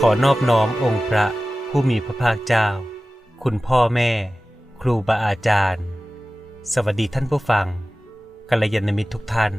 ขอนอบน้อมองค์พระผู้มีพระภาคเจ้า คุณพ่อแม่ ครูบาอาจารย์ สวัสดีท่านผู้ฟังกัลยาณมิตรทุกท่าน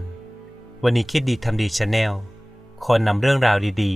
วันนี้คิดดีทำดีชาแนลขอนำเรื่องราวดี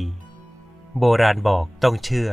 ๆ โบราณบอกต้องเชื่อ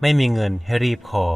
ไม่มีเงินให้รีบขอ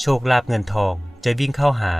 โชคลาภเงินทองจะวิ่งเข้าหา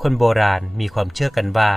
คนโบราณมีความเชื่อกันว่า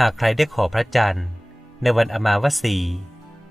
หากใครได้ขอพระจันทร์ ในวันอมาวสี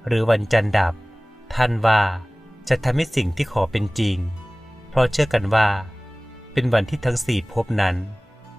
หรือวันจันทร์ดับ ท่านว่าจะทำให้สิ่งที่ขอเป็นจริง เพราะเชื่อกันว่า เป็นวันที่ทั้งสี่ภพนั้น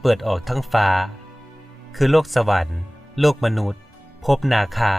เปิดออกทั้งฟ้า คือโลกสวรรค์ โลกมนุษย์ภพนาคา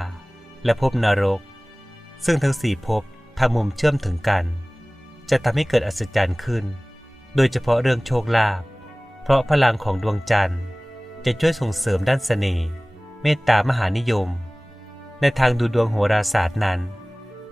และภพนรก ซึ่งทั้งสี่ภพทำมุมเชื่อมถึงกัน จะทำให้เกิดอัศจรรย์ขึ้น โดยเฉพาะเรื่องโชคลาภเพราะพลังของดวงจันทร์ จะช่วยส่งเสริมด้านเสน่ห์เมตตามหานิยม ในทางดูดวงโหราศาสตร์นั้น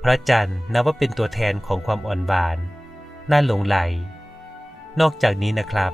พระจันทร์นับว่าเป็นตัวแทนของความอ่อนหวาน น่าหลงไหล นอกจากนี้นะครับ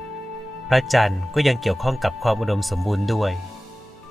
พระจันทร์ก็ยังเกี่ยวข้องกับความอุดมสมบูรณ์ด้วย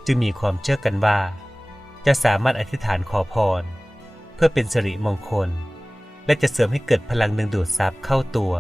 จึงมีความเชื่อกันว่า จะสามารถอธิษฐานขอพร เพื่อเป็นสิริมงคล และจะเสริมให้เกิดพลังดึงดูดทรัพย์เข้าตัว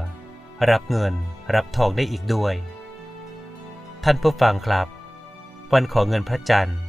รับเงิน รับทองได้อีกด้วย ท่านผู้ฟังครับ วันขอเงินพระจันทร์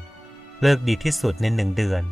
เลิกดีที่สุดในหนึ่งเดือน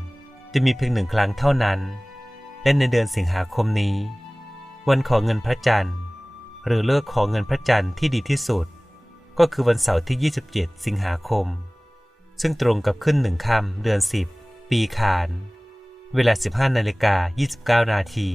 จะมีเพียงหนึ่งครั้งเท่านั้น และในเดือนสิงหาคมนี้ วันขอเงินพระจันทร์ หรือเลิกขอเงินพระจันทร์ที่ดีที่สุด ก็คือวันเสาร์ที่ 27 สิงหาคม ซึ่งตรงกับขึ้นหนึ่งค่ำเดือน 10 ปีขาน เวลา 15นาฬิกา29 นาที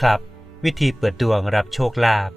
ครับ วิธีเปิดดวงรับโชคลาภ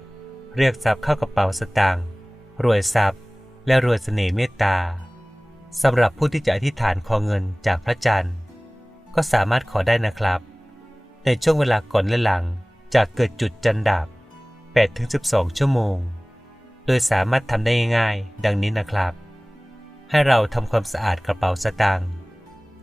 เรียกทรัพย์เข้ากระเป๋าสตางค์รวยทรัพย์ และรวยเสน่ห์เมตตาสำหรับผู้ที่จะอธิษฐานขอเงินจากพระจันทร์ ก็สามารถขอได้นะครับ ในช่วงเวลาก่อนและหลังจากเกิดจุดจันดับ 8-12 ชั่วโมง โดยสามารถทำได้ง่ายๆ ดังนี้นะครับ ให้เราทำความสะอาดกระเป๋าสตางค์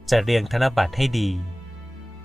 จะเรียงธนบัตรให้ดี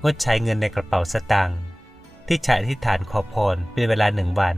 งดใช้เงินในกระเป๋าสตางค์ที่ใช้อธิษฐานขอพรเป็นเวลาหนึ่งวัน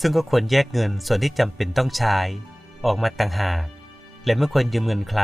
ซึ่งก็ควรแยกเงินส่วนที่จำเป็นต้องใช้ ออกมาต่างหาก และไม่ควรยืมเงินใคร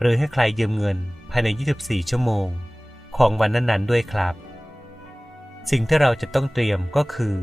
หรือให้ใครยืมเงินภายใน 24 ชั่วโมง ของวันนั้นๆ ด้วยครับ สิ่งที่เราจะต้องเตรียมก็คือ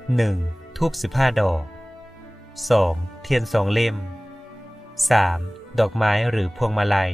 1. ทูบ15 ดอก 2. เทียนสองเล่ม 3. ดอกไม้หรือพวงมาลัย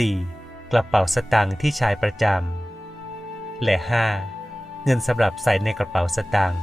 4. กระเป๋าสตางค์ที่ใช้ประจำ และ 5. เงินสำหรับใส่ในกระเป๋าสตางค์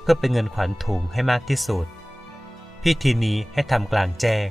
เพื่อเป็นเงินขวัญถุงให้มากที่สุด พิธีนี้ให้ทำกลางแจ้ง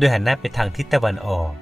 โดยหันหน้าไปทางทิศตะวันออก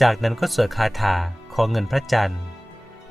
จากนั้นก็สวดคาถาขอเงินพระจันทร์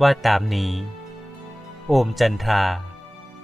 ว่าตามนี้ โอมจันทรา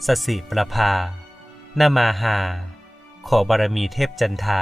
สสิประภานามาหา ขอบารมีเทพจันทรา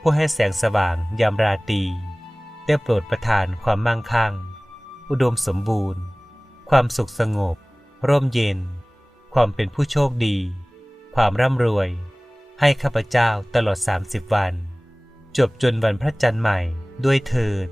ผู้ให้แสงสว่างยามราตรีได้โปรดประทานความมั่งคั่ง อุดมสมบูรณ์ ความสุขสงบ ร่มเย็น ความเป็นผู้โชคดี ความร่ำรวย ให้ข้าพเจ้าตลอด 30 วัน จบจนวันพระจันทร์ใหม่ด้วยเทิน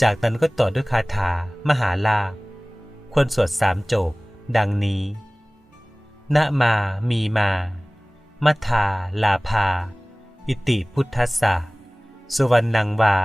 จากนั้นก็ต่อด้วยคาถามหาลาภควรสวดสามจบ ดังนี้ ณมามีมามัทาลาภา อิติพุทธัสสะ สุวรรณังวา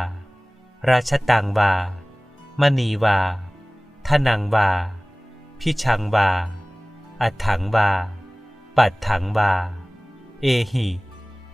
ราชตังวา มณีวาทนังวา พิชังวา อัฏถังวา ปัดถังวา เอหิ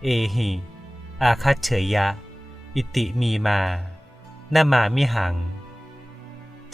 เอหิ อาคัตเฉยยะ อิติมีมานามามิหัง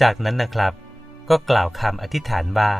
จากนั้นนะครับ ก็กล่าวคำอธิษฐานว่า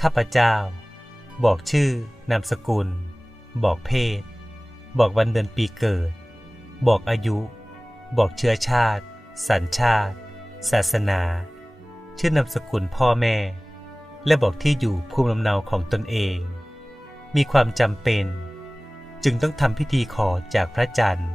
ข้าพเจ้า บอกชื่อนามสกุล บอกเพศ บอกวันเดือนปีเกิด บอกอายุ บอกเชื้อชาติ สัญชาติ ศาสนา ชื่อนามสกุลพ่อแม่ และบอกที่อยู่ภูมิลำเนาของตนเอง มีความจำเป็น จึงต้องทำพิธีขอจากพระจันทร์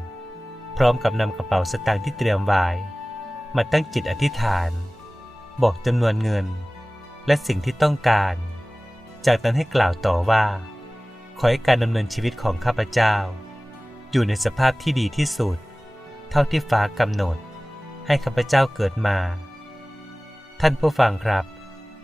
พร้อมกับนำกระเป๋าสตางค์ที่เตรียมไว้มาตั้งจิตอธิษฐาน บอกจำนวนเงิน และสิ่งที่ต้องการ จากนั้นให้กล่าวต่อว่า ขอให้การดำเนินชีวิตของข้าพเจ้า อยู่ในสภาพที่ดีที่สุด เท่าที่ฟ้ากำหนด ให้ข้าพเจ้าเกิดมา ท่านผู้ฟังครับ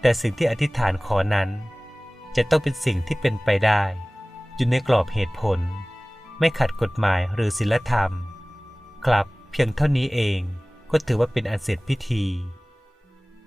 แต่สิ่งที่อธิษฐานขอนั้น จะต้องเป็นสิ่งที่เป็นไปได้ อยู่ในกรอบเหตุผล ไม่ขัดกฎหมายหรือศีลธรรม ครับ เพียงเท่านี้เองก็ถือว่าเป็นอันเสร็จพิธี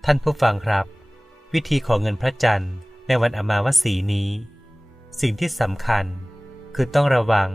ท่านผู้ฟังครับ วิธีของเงินพระจันทร์ในวันอมาวสีนี้ สิ่งที่สำคัญคือต้องระวัง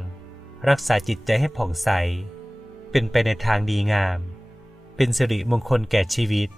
รักษาจิตใจให้ผ่องใส เป็นไปในทางดีงาม เป็นสิริมงคลแก่ชีวิต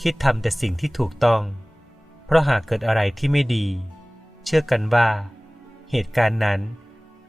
คิดทำแต่สิ่งที่ถูกต้อง เพราะหากเกิดอะไรที่ไม่ดี เชื่อกันว่า เหตุการณ์นั้น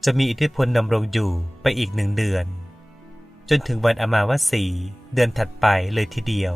จะมีอิทธิพลดำรงอยู่ไปอีกหนึ่งเดือน จนถึงวันอมาวสีเดือนถัดไปเลยทีเดียว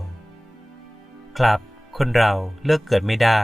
ครับ คนเราเลือกเกิดไม่ได้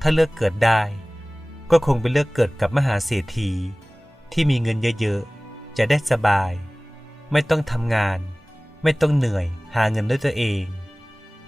ถ้าเลือกเกิดได้ ก็คงไปเลือกเกิดกับมหาเศรษฐี ที่มีเงินเยอะๆ จะได้สบาย ไม่ต้องทำงาน ไม่ต้องเหนื่อยหาเงินด้วยตัวเอง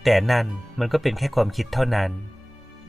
แต่นั่นมันก็เป็นแค่ความคิดเท่านั้น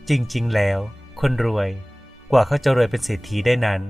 จริงๆ แล้ว คนรวย กว่าเขาจะรวยเป็นเศรษฐีได้นั้น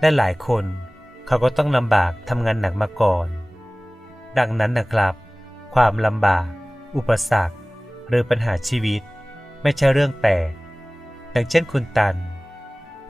และหลายคนเขาก็ต้องลำบากทำงานหนักมาก่อน ดังนั้นนะครับ ความลำบาก อุปสรรค หรือปัญหาชีวิต ไม่ใช่เรื่องแปลกดังเช่นคุณตัน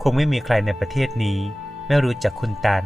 คงไม่มีใครในประเทศนี้ ไม่รู้จักคุณตัน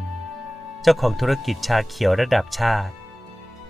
เจ้าของธุรกิจชาเขียวระดับชาติ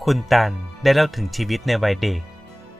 คุณตันได้เล่าถึงชีวิตในวัยเด็ก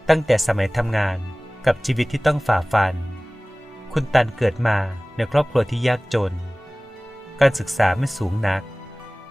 ตั้งแต่สมัยทำงานกับชีวิตที่ต้องฝ่าฟัน คุณตันเกิดมา ในครอบครัวที่ยากจน การศึกษาไม่สูงนัก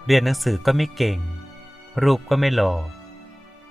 เรียนหนังสือก็ไม่เก่ง รูปก็ไม่หล่อ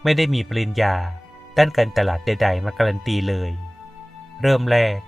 ไม่ได้มีปริญญาด้านการตลาดใด ๆ มาการันตีเลย เริ่มแรก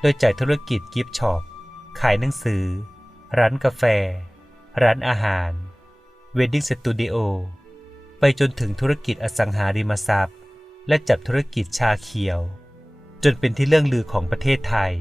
โดยจ่ายธุรกิจกิฟต์ช็อป ขายหนังสือ ร้านกาแฟ ร้านอาหาร เวดดิ้งสตูดิโอ ไปจนถึงธุรกิจอสังหาริมทรัพย์ และจับธุรกิจชาเขียว จนเป็นที่เรื่องลือของประเทศไทย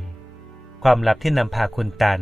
ความลับที่นำพาคุณตัน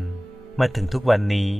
มาถึงทุกวันนี้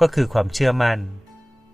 ก็คือความเชื่อมั่น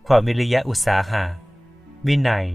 ความวิริยะอุตสาหะ วินัย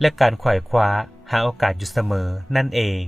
และการขวายคว้าหาโอกาสอยู่เสมอนั่นเอง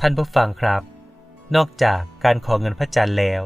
ท่านผู้ฟังครับ นอกจากการขอเงินพระจันทร์แล้ว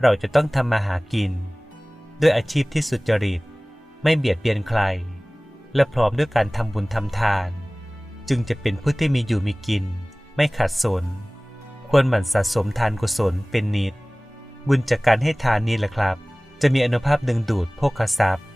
เราจะต้องทำมาหากิน ด้วยอาชีพที่สุจริต ไม่เบียดเบียนใคร และพร้อมด้วยการทำบุญทำทาน จึงจะเป็นผู้ที่มีอยู่มีกิน ไม่ขาดสน ควรหมั่นสะสมทานกุศลเป็นนิดบุญจากการให้ทานนี้แหละครับ จะมีอนุภาพดึงดูดโภคทรัพย์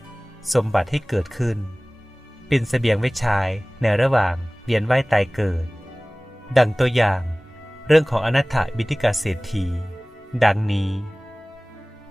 สมบัติให้เกิดขึ้น เป็นเสบียงไว้ใช้ในระหว่างเวียนว่ายตายเกิด ดังตัวอย่าง เรื่องของอนัตถบิติกาเศรษฐี ดังนี้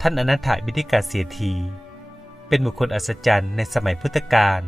ท่านอนัตถบิติกาเศรษฐีเป็นบุคคลอัศจรรย์ในสมัยพุทธกาล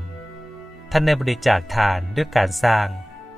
ท่านได้บริจาคทานด้วยการสร้าง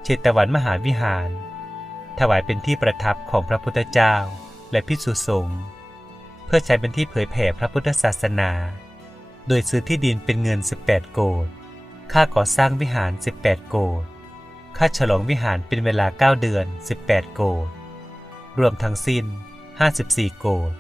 เชตวันมหาวิหาร ถวายเป็นที่ประทับของพระพุทธเจ้าและพิสุสงฆ์เพื่อใช้เป็นที่เผยแผ่พระพุทธศาสนา โดยซื้อที่ดินเป็นเงิน 18 โกดค่าก่อสร้างวิหาร 18 โกดค่าฉลองวิหารเป็นเวลา 9 เดือน 18 โกดรวมทั้งสิ้น 54 โกด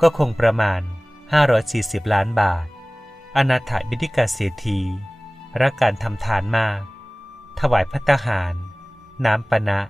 ก็คงประมาณ 540 ล้านบาท อนาถบิดิกาเศรษฐีรักการทำทานมาก ถวายพัตตาหาร น้ำปะนะ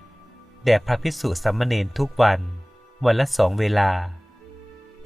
แด่พระพิสุสามเณรทุกวัน วันละสองเวลา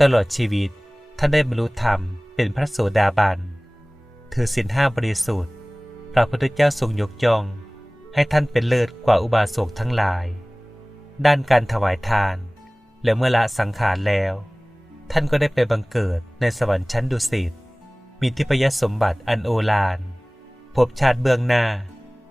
ตลอดชีวิตท่านได้บรรลุธรรมเป็นพระโสดาบันถือศีลห้าบริสุทธิ์ พระพุทธเจ้าทรงยกย่อง ให้ท่านเป็นเลิศกว่าอุบาสกทั้งหลาย ด้านการถวายทาน และเมื่อละสังขารแล้ว ท่านก็ได้ไปบังเกิดในสวรรค์ชั้นดุสิต มีทิพยสมบัติอันโอฬารภพชาติเบื้องหน้า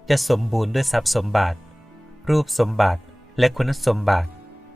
จะสมบูรณ์ด้วยทรัพย์สมบัติ รูปสมบัติ และคุณสมบัติ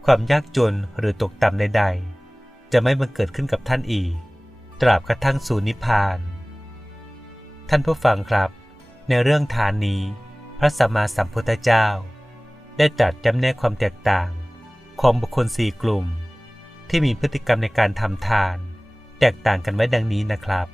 ความยากจนหรือตกต่ำใดๆ จะไม่บังเกิดขึ้นกับท่านอีก ตราบกระทั่งสู่นิพพาน ท่านผู้ฟังครับ ในเรื่องทานนี้ พระสัมมาสัมพุทธเจ้า ได้ตรัสจำแนกความแตกต่างของบุคคลสี่กลุ่ม ที่มีพฤติกรรมในการทำทาน แตกต่างกันไว้ดังนี้นะครับ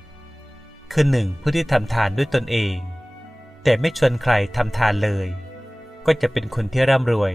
คือหนึ่งผู้ที่ทำทานด้วยตนเอง แต่ไม่ชวนใครทำทานเลย ก็จะเป็นคนที่ร่ำรวย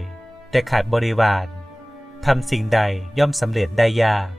แต่ขาดบริวารทำสิ่งใดย่อมสำเร็จได้ยาก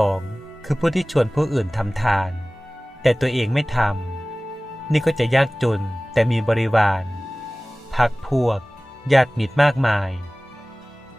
2. คือผู้ที่ชวนผู้อื่นทำทาน แต่ตัวเองไม่ทำนี่ก็จะยากจนแต่มีบริวาร พักพวก ญาติมิตรมากมาย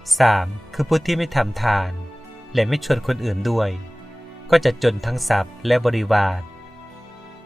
3. คือผู้ที่ไม่ทำทาน และไม่ชวนคนอื่นด้วย ก็จะจนทั้งทรัพย์และบริวาร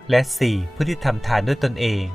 และ 4. ผู้ที่ทำทานด้วยตนเอง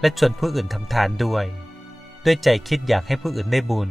และชวนผู้อื่นทำทานด้วย ด้วยใจคิดอยากให้ผู้อื่นได้บุญ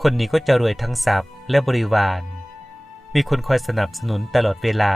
คนนี้ก็จะรวยทั้งทรัพย์และบริวาร มีคนคอยสนับสนุนตลอดเวลา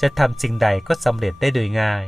จะทำสิ่งใดก็สำเร็จได้โดยง่าย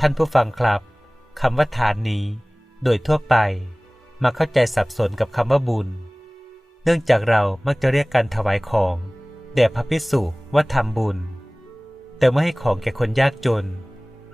ท่านผู้ฟังครับคำว่าทานนี้ โดยทั่วไปมาเข้าใจสับสนกับคำว่าบุญ เนื่องจากเรามักจะเรียกการถวายของแด่พระพิสุว่าทำบุญ แต่เมื่อให้ของแก่คนยากจน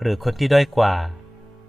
หรือคนที่ด้อยกว่า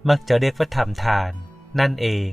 มักจะเรียกว่าทำทาน นั่นเอง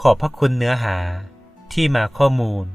ขอบพระคุณเนื้อหาที่มาข้อมูล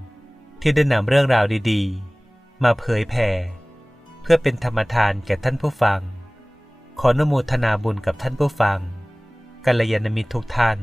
ที่ได้นำเรื่องราวดีๆ มาเผยแผ่ เพื่อเป็นธรรมทานแก่ท่านผู้ฟัง ขออนุโมทนาบุญกับท่านผู้ฟังกัลยาณมิตรทุกท่าน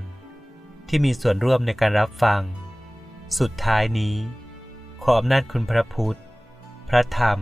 ที่มีส่วนร่วมในการรับฟัง สุดท้ายนี้ ขออำนาจคุณพระพุทธ พระธรรม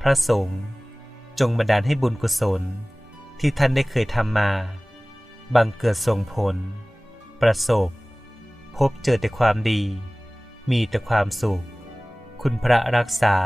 พระสงฆ์จงบันดาลให้บุญกุศลที่ท่านได้เคยทำมา บังเกิดส่งผล ประสบ พบเจอแต่ความดี มีแต่ความสุข คุณพระรักษา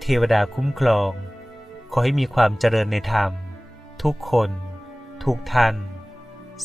เทวดาคุ้มครอง ขอให้มีความเจริญในธรรม ทุกคน ทุกท่าน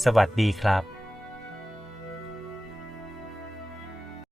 สวัสดีครับ